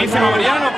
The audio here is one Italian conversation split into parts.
Buenísimo, Mariano.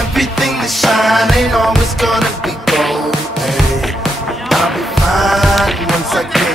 Everything that shine ain't always gonna be gold, hey. I'll be fine once I get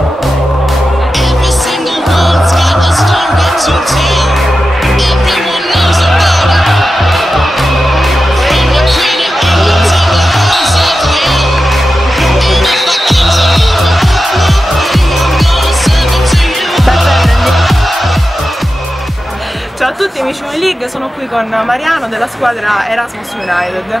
Mission League, sono qui con Mariano della squadra Erasmus United.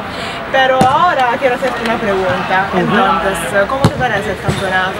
Pero ahora quiero hacerte una pregunta. Entonces, ¿cómo te parece el campeonato?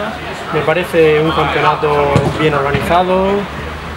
Mi pare un campeonato ben organizzato,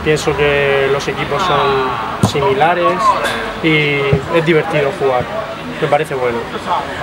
penso che los equipi sono similares e è divertido giocare me parece bueno.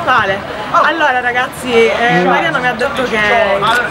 Vale, allora ragazzi, eh, Mariano mi ha detto che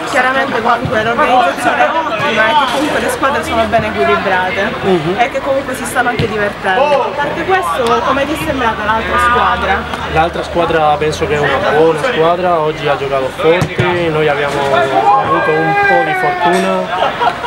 chiaramente comunque l'organizzazione è ottima e che comunque le squadre sono ben equilibrate e che comunque si stanno anche divertendo. A parte questo, come ti è sembrata l'altra squadra? L'altra squadra penso che è una buona squadra, oggi ha giocato forte, noi abbiamo avuto un po' di fortuna,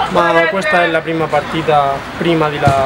ma questa è la prima partita prima della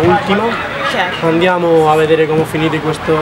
ultima. Certo. Andiamo a vedere come finite questo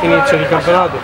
inizio di campionato.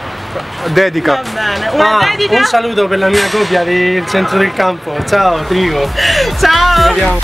Dedica. Va bene, una Ah, dedica? un saluto per la mia coppia del centro del campo. Ciao Trigo, ci Ciao! vediamo.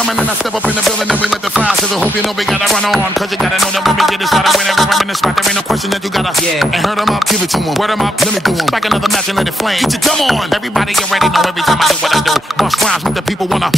I and I step up in the building and we let the fire I Hope you know we gotta run on. Cause you gotta know that when we get it started, whenever I'm in the spot, there ain't no question that you gotta. Yeah. And hurt 'em up, give it to them. Word 'em up, let me do 'em. Back another match and let it flame. Get your dumb on. Everybody already know every time I do what I do. Bust rhymes, make the people wanna.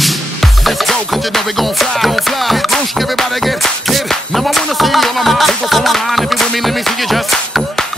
Let's go, cause you know we gon' fly. Gon' fly. Get loose, everybody get, get. Now I wanna see all of my people go online. If you with me, let me see you just.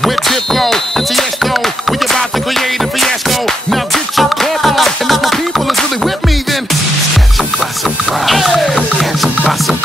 With Diplo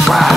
Wow.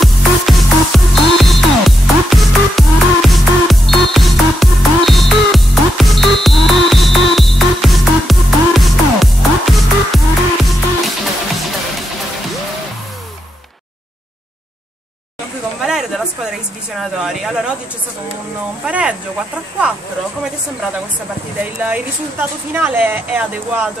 Della squadra di Svisionatori. Allora, oggi c'è stato un, un pareggio 4 a 4. Come ti è sembrata questa partita? Il, il risultato finale è adeguato?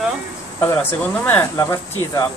Allora, secondo me la partita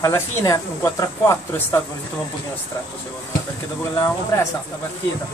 alla fine un 4 a 4 è stato un risultato un pochino stretto secondo me, perché dopo che l'avevamo presa la partita,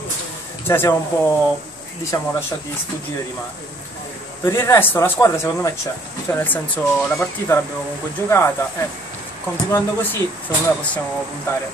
cioè siamo un po' diciamo lasciati sfuggire di mano. Per il resto la squadra secondo me c'è, cioè nel senso la partita l'abbiamo comunque giocata e continuando così secondo me possiamo puntare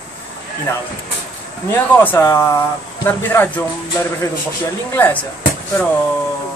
in alto. L'unica cosa, l'arbitraggio l'avrei preferito un po' più all'inglese, però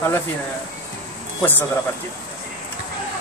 alla fine questa è stata la partita.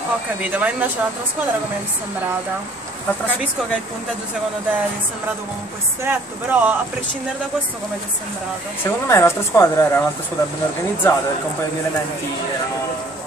Ho capito, ma invece l'altra squadra come è sembrata? Capisco che il punteggio secondo te ti è sembrato comunque stretto, però a prescindere da questo come ti è sembrato? Secondo me l'altra squadra era un'altra squadra ben organizzata perché un paio di elementi erano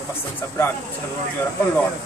abbastanza bravi, sapevano giocare a pallone.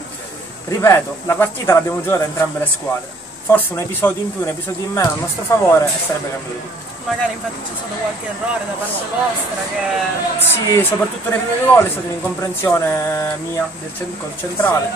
Ripeto, la partita l'abbiamo giocata entrambe le squadre. Forse un episodio in più, un episodio in meno a nostro favore e sarebbe cambiato tutto. Magari infatti c'è stato qualche errore da parte vostra che... Sì, soprattutto nei primi gol è stata un'incomprensione mia del cen- col centrale,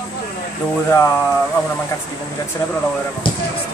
dovuta a una mancanza di comunicazione, però lavoreremo. su questo.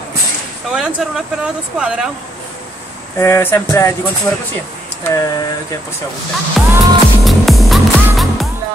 Lo vuoi lanciare un appello alla tua squadra? Eh, sempre di continuare così, eh, che possiamo puntare.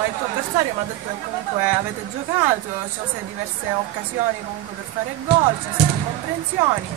Il, tuo avversario mi ha detto che comunque avete giocato, ci sono state diverse occasioni comunque per fare gol, ci sono state incomprensioni,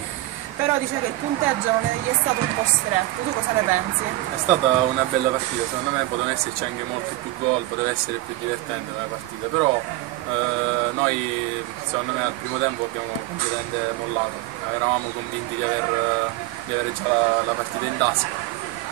però dice che il punteggio non è, gli è stato un po' stretto, tu cosa ne pensi? È stata una bella partita, secondo me potevano esserci anche molti più gol, poteva essere più divertente la partita, però eh, noi secondo me al primo tempo abbiamo completamente mollato, eravamo convinti di aver, di avere già la, la partita in tasca,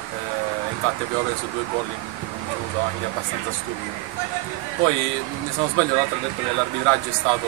Eh, infatti abbiamo preso due gol in minuto anche abbastanza stupido. Poi se non sbaglio l'altro ha detto che l'arbitraggio è stato,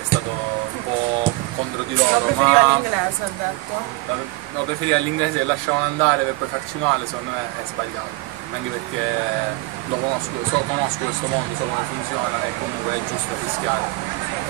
è stato un po' contro di Lo loro, preferiva ma l'inglese, ha detto. lo preferiva all'inglese che lasciavano andare per poi farci male, secondo me è sbagliato. Anche perché lo conosco, so- conosco questo mondo, so come funziona e comunque è giusto rischiare.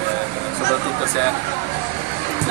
Eh, soprattutto se La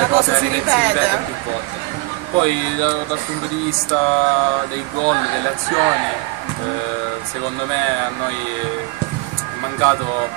le cosa cose si ri- ripete. più volte. Poi da- dal punto di vista dei gol, delle azioni, eh, secondo me a noi è mancato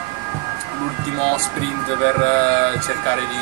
l'ultimo sprint per eh, cercare di,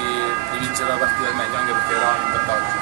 di vincere la partita al meglio, anche perché eravamo in vantaggio.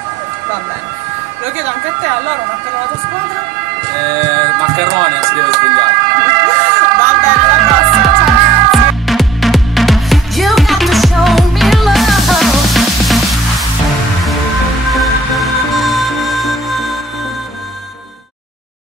Va bene. Lo chiedo anche a te, allora un appello alla tua squadra? Eh, Maccarone si deve svegliare. Va bene, alla prossima, ciao ragazzi!